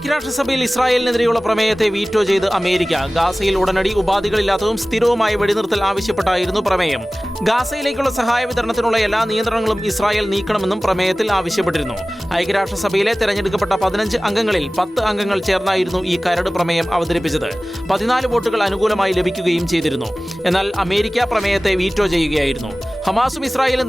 ഐക്യരാഷ്ട്രസഭയിൽ ഇസ്രായേലിനെതിരെയുള്ള പ്രമേയത്തെ വീറ്റോ ചെയ്ത് അമേരിക്ക. ഗാസയിൽ ഉടനടി ഉപാധികളില്ലാത്തതും സ്ഥിരവുമായ വെടിനിർത്തൽ ആവശ്യപ്പെട്ടായിരുന്നു പ്രമേയം. ഗാസയിലേക്കുള്ള സഹായ വിതരണത്തിനുള്ള എല്ലാ നിയന്ത്രണങ്ങളും ഇസ്രായേൽ നീക്കണമെന്നും പ്രമേയത്തിൽ ആവശ്യപ്പെട്ടിരുന്നു. ഐക്യരാഷ്ട്രസഭയിലെ തെരഞ്ഞെടുക്കപ്പെട്ട പതിനഞ്ച് അംഗങ്ങളിൽ പത്ത് അംഗങ്ങൾ ചേർന്നായിരുന്നു ഈ കരട് പ്രമേയം അവതരിപ്പിച്ചത്. പതിനാല് വോട്ടുകൾ അനുകൂലമായി ലഭിക്കുകയും ചെയ്തിരുന്നു. എന്നാൽ അമേരിക്ക പ്രമേയത്തെ വീറ്റോ ചെയ്യുകയായിരുന്നു. ഹമാസും ഇസ്രായേലും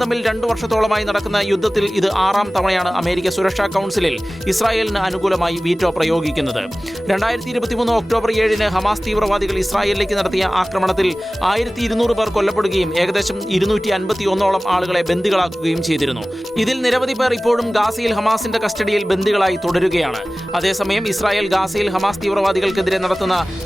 തമ്മിൽ രണ്ടു വർഷത്തോളമായി നടക്കുന്ന യുദ്ധത്തിൽ ഇത് ആറാം തവണയാണ് അമേരിക്ക സുരക്ഷാ കൗൺസിലിൽ ഇസ്രായേലിന് അനുകൂലമായി വീറ്റോ പ്രയോഗിക്കുന്നത്. രണ്ടായിരത്തി ഇരുപത്തിമൂന്ന് ഒക്ടോബർ ഏഴിന് ഹമാസ് തീവ്രവാദികൾ ഇസ്രായേലിലേക്ക് നടത്തിയ ആക്രമണത്തിൽ ആയിരത്തി ഇരുന്നൂറ് പേർ കൊല്ലപ്പെടുകയും ഏകദേശം ഇരുന്നൂറ്റി അൻപത്തി ഒന്നോളം ആളുകളെ ബന്ദികളാക്കുകയും ചെയ്തിരുന്നു. ഇതിൽ നിരവധി പേർ ഇപ്പോഴും ഗാസയിൽ ഹമാസിന്റെ കസ്റ്റഡിയിൽ ബന്ദികളായി തുടരുകയാണ്. അതേസമയം ഇസ്രായേൽ ഗാസയിൽ ഹമാസ് തീവ്രവാദികൾക്കെതിരെ നടത്തുന്ന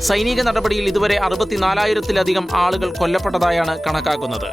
സൈനിക നടപടിയിൽ ഇതുവരെ അറുപത്തിനാലായിരത്തിലധികം ആളുകൾ കൊല്ലപ്പെട്ടതായാണ് കണക്കാക്കുന്നത്.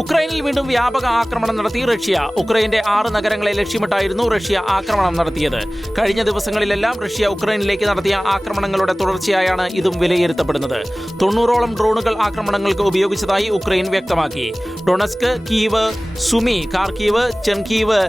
ഉക്രൈനിൽ വീണ്ടും വ്യാപക ആക്രമണം നടത്തി റഷ്യ. ഉക്രൈന്റെ ആറ് നഗരങ്ങളെ ലക്ഷ്യമിട്ടായിരുന്നു റഷ്യ ആക്രമണം നടത്തിയത്. കഴിഞ്ഞ ദിവസങ്ങളിലെല്ലാം റഷ്യ ഉക്രൈനിലേക്ക് നടത്തിയ ആക്രമണങ്ങളുടെ തുടർച്ചയായാണ് ഇതും വിലയിരുത്തപ്പെടുന്നത്. തൊണ്ണൂറോളം ഡ്രോണുകൾ ആക്രമണങ്ങൾക്ക് ഉപയോഗിച്ചതായി ഉക്രൈൻ വ്യക്തമാക്കി. ഡൊണസ്ക് കീവ് സുമി കാർക്കീവ് ചെൻകീവ്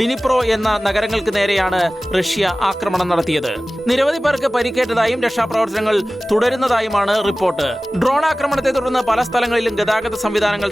ഡിനിപ്രോ എന്ന നഗരങ്ങൾക്ക് നേരെയാണ് റഷ്യ ആക്രമണം നടത്തിയത്. നിരവധി പേർക്ക് പരിക്കേറ്റതായും രക്ഷാപ്രവർത്തനങ്ങൾ തുടരുന്നതായുമാണ് റിപ്പോർട്ട്. ഡ്രോൺ ആക്രമണത്തെ തുടർന്ന് പല സ്ഥലങ്ങളിലും ഗതാഗത സംവിധാനങ്ങൾ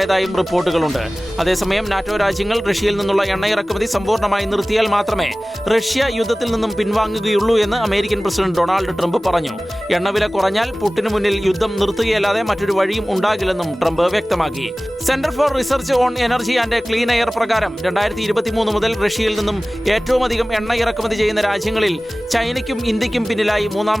താറുമാറായതായും റിപ്പോർട്ടുകളുണ്ട്. അതേസമയം നാറ്റോ രാജ്യങ്ങൾ റഷ്യയിൽ നിന്നുള്ള എണ്ണ ഇറക്കുമതി സമ്പൂർണമായി നിർത്തിയാൽ മാത്രമേ റഷ്യ യുദ്ധത്തിൽ നിന്നും പിൻവാങ്ങുകയുള്ളൂ എന്ന് അമേരിക്കൻ പ്രസിഡന്റ് ഡൊണാൾഡ് ട്രംപ് പറഞ്ഞു. എണ്ണവില കുറഞ്ഞാൽ പുട്ടിന് മുന്നിൽ യുദ്ധം നിർത്തുകയല്ലാതെ മറ്റൊരു വഴിയും ഉണ്ടാകില്ലെന്നും ട്രംപ് വ്യക്തമാക്കി. Centre for research on energy and clean air പ്രകാരം രണ്ടായിരത്തി ഇരുപത്തിമൂന്ന് മുതൽ റഷ്യയിൽ നിന്നും ഏറ്റവും അധികം എണ്ണ ഇറക്കുമതി ചെയ്യുന്ന രാജ്യങ്ങളിൽ ചൈനയ്ക്കും ഇന്ത്യക്കും പിന്നിലായി മൂന്നാം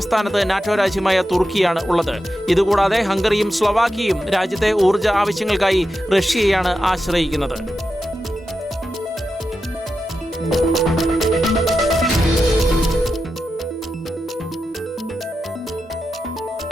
സ്ഥാനത്ത് നാറ്റോ രാജ്യമായ തുർക്കിയാണ് ഉള്ളത്. ഇതുകൂടാതെ ഹംഗറിയും സ്ലൊവാക്കിയും രാജ്യത്തെ ഊർജ ആവശ്യങ്ങൾക്കായി റഷ്യയെയാണ് ആശ്രയിക്കുന്നത്.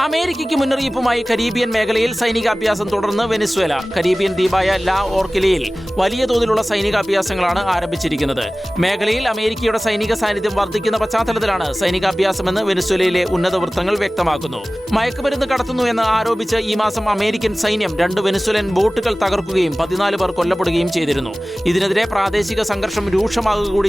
അമേരിക്കയ്ക്ക് മുന്നറിയിപ്പുമായി കരീബിയൻ മേഖലയിൽ സൈനികാഭ്യാസം തുടർന്ന് വെനിസ്വേല. കരീബിയൻ ദ്വീപായ ലാ ഓർക്കിലയിൽ വലിയ തോതിലുള്ള സൈനികാഭ്യാസങ്ങളാണ് ആരംഭിച്ചിരിക്കുന്നത്. മേഖലയിൽ അമേരിക്കയുടെ സൈനിക സാന്നിധ്യം വർദ്ധിക്കുന്ന പശ്ചാത്തലത്തിലാണ് സൈനികാഭ്യാസമെന്ന് വെനിസ്വേലയിലെ ഉന്നത വൃത്തങ്ങൾ വ്യക്തമാക്കുന്നു. മയക്കുമരുന്ന് കടത്തുന്നു എന്ന് ആരോപിച്ച് ഈ മാസം അമേരിക്കൻ സൈന്യം രണ്ട് വെനിസ്വേലൻ ബോട്ടുകൾ തകർക്കുകയും പതിനാല് പേർ കൊല്ലപ്പെടുകയും ചെയ്തിരുന്നു. ഇതിനെതിരെ പ്രാദേശിക സംഘർഷം രൂക്ഷമാകുക കൂടി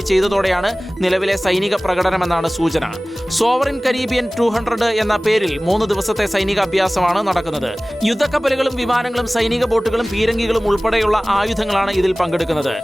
ചെയ്തതോടെയാണ് നിലവിലെ സൈനിക പ്രകടനമെന്നാണ് സൂചന. സോവറിൻ കരീബിയൻ ടു എന്ന പേരിൽ മൂന്ന് ദിവസത്തെ സൈനിക അഭ്യാസമാണ് നടക്കുന്നത്. യുദ്ധക്കപ്പലുകളും വിമാനങ്ങളും സൈനിക ബോട്ടുകളും പീരങ്കികളും ഉൾപ്പെടെയുള്ള ആയുധങ്ങളാണ് ഇതിൽ പങ്കെടുക്കുന്നത്.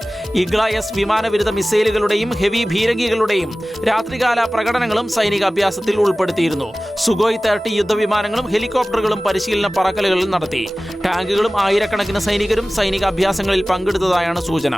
ഇഗ്ല എസ് വിമാനവിരുദ്ധ മിസൈലുകളുടെയും ഹെവി ഭീരങ്കികളുടെയും രാത്രികാല പ്രകടനങ്ങളും സൈനിക അഭ്യാസത്തിൽ ഉൾപ്പെടുത്തിയിരുന്നു. സുഗോയ് തേർട്ടി യുദ്ധവിമാനങ്ങളും ഹെലികോപ്റ്ററുകളും പരിശീലന പറക്കലുകളിൽ നടത്തി. ടാങ്കുകളും ആയിരക്കണക്കിന് സൈനികരും സൈനിക അഭ്യാസങ്ങളിൽ പങ്കെടുത്തതായാണ് സൂചന.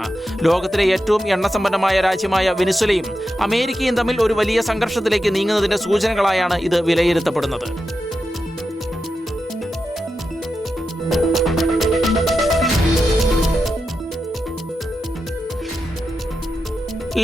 ലോകത്തിലെ ഏറ്റവും എണ്ണസമ്പന്നമായ രാജ്യമായ വെനിസ്വലയും അമേരിക്കയും തമ്മിൽ ഒരു വലിയ സംഘർഷത്തിലേക്ക് നീങ്ങുന്നതിന്റെ സൂചനകളായാണ് ഇത് വിലയിരുത്തപ്പെടുന്നത്.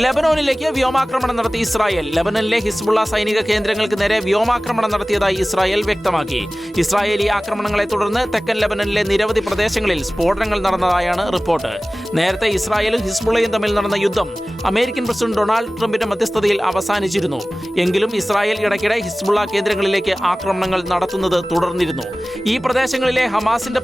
ലെബനോനിലേക്ക് വ്യോമാക്രമണം നടത്തി ഇസ്രായേൽ. ലെബനനിലെ ഹിസ്ബുള്ള സൈനിക കേന്ദ്രങ്ങൾക്ക് നേരെ വ്യോമാക്രമണം നടത്തിയതായി ഇസ്രായേൽ വ്യക്തമാക്കി. ഇസ്രായേലി ആക്രമണങ്ങളെ തുടർന്ന് തെക്കൻ ലെബനനിലെ നിരവധി പ്രദേശങ്ങളിൽ സ്ഫോടനങ്ങൾ നടന്നതായാണ് റിപ്പോർട്ട്. നേരത്തെ ഇസ്രായേലും ഹിസ്ബുള്ളയും തമ്മിൽ നടന്ന യുദ്ധം അമേരിക്കൻ പ്രസിഡന്റ് ഡൊണാൾഡ് ട്രംപിന്റെ മധ്യസ്ഥതയിൽ അവസാനിച്ചിരുന്നു. എങ്കിലും ഇസ്രായേൽ ഇടയ്ക്കിടെ ഹിസ്ബുള്ള കേന്ദ്രങ്ങളിലേക്ക് ആക്രമണങ്ങൾ നടത്തുന്നത് തുടർന്നിരുന്നു. ഈ പ്രദേശങ്ങളിലെ ഹമാസിന്റെ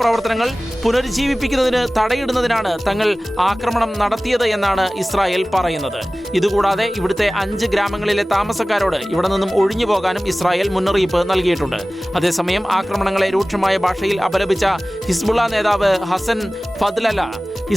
പ്രവർത്തനങ്ങൾ പുനരുജ്ജീവിപ്പിക്കുന്നതിന് തടയിടുന്നതിനാണ് തങ്ങൾ ആക്രമണം നടത്തിയത് എന്നാണ് ഇസ്രായേൽ പറയുന്നത്. ഇതുകൂടാതെ ഇവിടുത്തെ അഞ്ച് ഗ്രാമങ്ങളിലെ താമസക്കാരോട് ഇവിടെ നിന്നും ഒഴിഞ്ഞു പോകാനും ഇസ്രായേൽ മുന്നറിയിപ്പ് നൽകിയിട്ടുണ്ട്. അതേസമയം ആക്രമണങ്ങളെ രൂക്ഷമായ ഭാഷയിൽ അപലപിച്ച ഹിസ്ബുള്ള നേതാവ് ഹസൻ ഫദ്ലല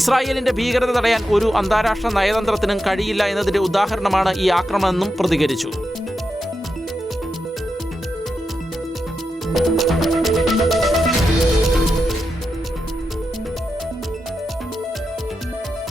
ഇസ്രായേലിന്റെ ഭീകരത തടയാൻ ഒരു അന്താരാഷ്ട്ര നയതന്ത്രത്തിനും കഴിയില്ല എന്നതിന്റെ ഉദാഹരണമാണ് ഈ ആക്രമണമെന്നും പ്രതികരിച്ചു.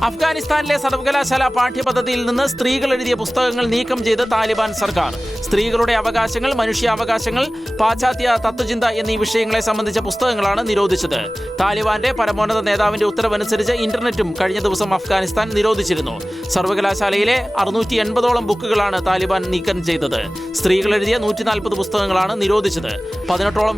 അഫ്ഗാനിസ്ഥാനിലെ സർവകലാശാല പാഠ്യപദ്ധതിയിൽ നിന്ന് സ്ത്രീകൾ എഴുതിയ പുസ്തകങ്ങൾ നീക്കം ചെയ്ത് താലിബാൻ സർക്കാർ. സ്ത്രീകളുടെ അവകാശങ്ങൾ മനുഷ്യാവകാശങ്ങൾ പാശ്ചാത്യ തത്വചിന്ത എന്നീ വിഷയങ്ങളെ സംബന്ധിച്ച പുസ്തകങ്ങളാണ് നിരോധിച്ചത്. താലിബാന്റെ പരമോന്നത നേതാവിന്റെ ഉത്തരവനുസരിച്ച് ഇന്റർനെറ്റും കഴിഞ്ഞ ദിവസം അഫ്ഗാനിസ്ഥാൻ നിരോധിച്ചിരുന്നു. സർവകലാശാലയിലെ അറുന്നൂറ്റി എൺപതോളം ബുക്കുകളാണ് താലിബാൻ നീക്കം ചെയ്തത്. സ്ത്രീകൾ എഴുതിയ നൂറ്റി നാൽപ്പത് പുസ്തകങ്ങളാണ് നിരോധിച്ചത്. പതിനെട്ടോളം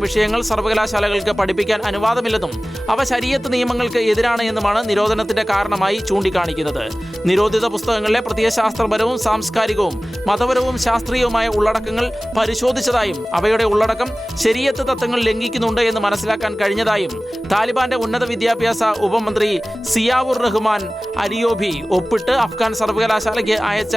വിഷയങ്ങൾ സർവകലാശാലകൾക്ക് പഠിപ്പിക്കാൻ അനുവാദമില്ലെന്നും അവ ശരീരത്ത് നിയമങ്ങൾക്ക് എതിരാണ് എന്നുമാണ് നിരോധനത്തിന്റെ കാരണമായി ചൂണ്ടിക്കാണിക്കുന്നത്. നിരോധിത പുസ്തകങ്ങളിലെ പ്രത്യയശാസ്ത്രപരവും സാംസ്കാരികവും മതപരവും ശാസ്ത്രീയവുമായ ഉള്ളടക്കങ്ങൾ പരിശോധിച്ചതായും അവയുടെ ഉള്ളടക്കം ശരിയത്ത് തത്വങ്ങൾ ലംഘിക്കുന്നുണ്ട് എന്ന് മനസ്സിലാക്കാൻ കഴിഞ്ഞതായും താലിബാന്റെ ഉന്നത വിദ്യാഭ്യാസ ഉപമന്ത്രി സിയാവുർ റഹ്മാൻ അരിയോബി ഒപ്പിട്ട് അഫ്ഗാൻ സർവകലാശാലയ്ക്ക് അയച്ച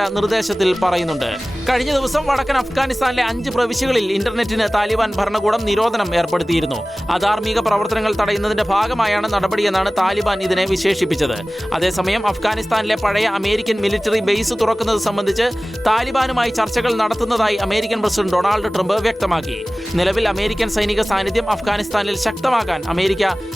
നിർദ്ദേശത്തിൽ പറയുന്നുണ്ട്. കഴിഞ്ഞ ദിവസം വടക്കൻ അഫ്ഗാനിസ്ഥാനിലെ അഞ്ച് പ്രവിശ്യകളിൽ ഇന്റർനെറ്റിന് താലിബാൻ ഭരണകൂടം നിരോധനം ഏർപ്പെടുത്തിയിരുന്നു. അധാർമിക പ്രവർത്തനങ്ങൾ തടയുന്നതിന്റെ ഭാഗമായാണ് നടപടിയെന്നാണ് താലിബാൻ ഇതിനെ വിശേഷിപ്പിച്ചത്. അതേസമയം അഫ്ഗാനിസ്ഥാനിലെ പഴയ അമേരിക്കൻ മിലിറ്ററി ബേസ് തുറക്കുന്നത് സംബന്ധിച്ച് താലിബാനുമായി ചർച്ചകൾ നടത്തുന്നതായി അമേരിക്കൻ പ്രസിഡന്റ് ഡൊണാൾഡ് ട്രംപ് വ്യക്തമാക്കി. നിലവിൽ അമേരിക്കൻ സൈനിക സാന്നിധ്യം അഫ്ഗാനിസ്ഥാനിൽ ശക്തമാക്കാൻ അമേരിക്ക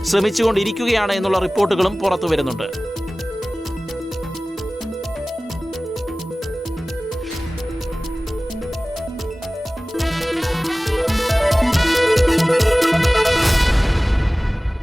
ശ്രമിച്ചുകൊണ്ടിരിക്കുകയാണ് എന്നുള്ള റിപ്പോർട്ടുകളും പുറത്തുവരുന്നുണ്ട്.